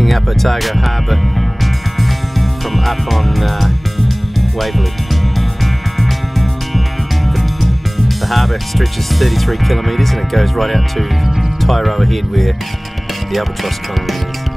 Looking up Otago Harbour from up on uh, Waverley. The harbour stretches 33 kilometres and it goes right out to Taiaroa Head where the albatross colony is.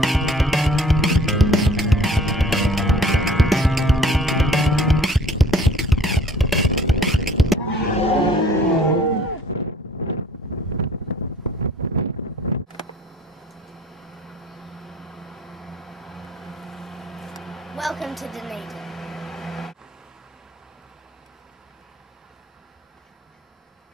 Welcome to Dunedin.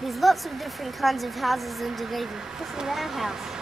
There's lots of different kinds of houses in Dunedin. This is our house.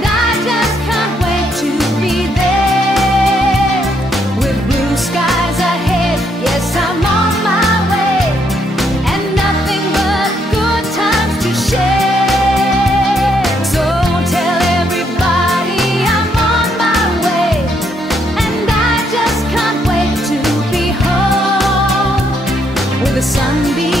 with a sunbeam.